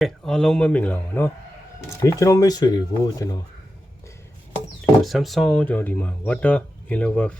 အားလုံးပဲမင်္ဂလာပါနော်ဒီကျွန်တော်မိတ်ဆွေတွေကိုကျွန်တော်ဒီ Samsung ကျွန်တော်ဒီမှာ Water Inlover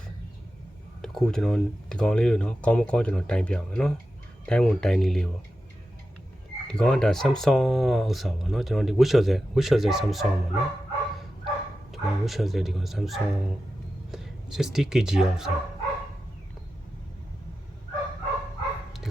တခုကျွန်တော်ဒီကောင်လေးကိုနော်ကောင်းမကောင်းကျွန်တော်တိုင်းပြအောင်နော်တိုင်းဝင်တိုင်းလေးလေးပေါ့ဒီကောင်ကဒါ Samsung ဥစ္စာပေါ့နော်ကျွန်တော်ဒီ Wisher ဆက် Wisher ဆက် Samsung ပေါ့နော်ကျွန်တော် Wisher ဆက်ဒီကောင် Samsung 60kg ဥစ္စာ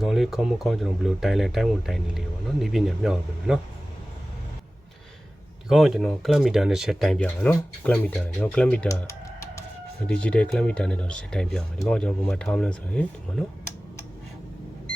ဒီကောင်လေးကောင်းမကောင်းကျွန်တော်ဘယ်လိုတိုင်းလဲတိုင်းဝင်တိုင်းနေလေးပေါ့နော်နေပညာမျှောက်ပြင်မယ်နော်ဒီကောင်ကိုကျွန်တော်ကလပ်မီတာနဲ့ချက်တိုင်းပြမယ်နော်ကလပ်မီတာနဲ့ကျွန်တော်ကလပ်မီတာ digital ကလပ်မီတာနဲ့တော့ချက်တိုင်းပြမယ်ဒီကောင်ကိုကျွန်တော်ပုံမှန်ထားမလဲဆိုရင်ဒီမှာနော်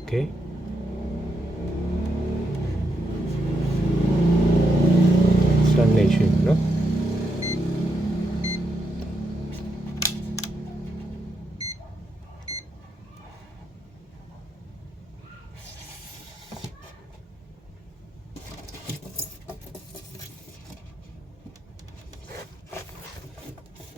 okay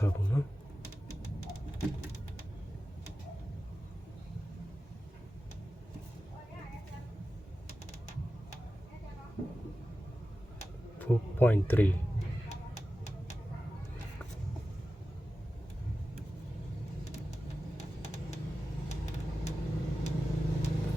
hatta bunu. Bu point 3.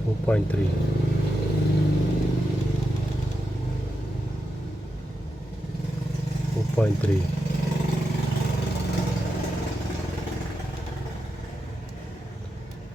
Bu point 3. point 3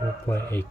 4.8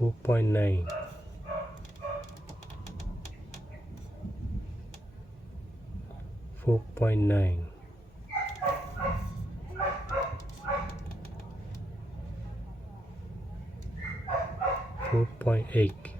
4.9 4.9 4.8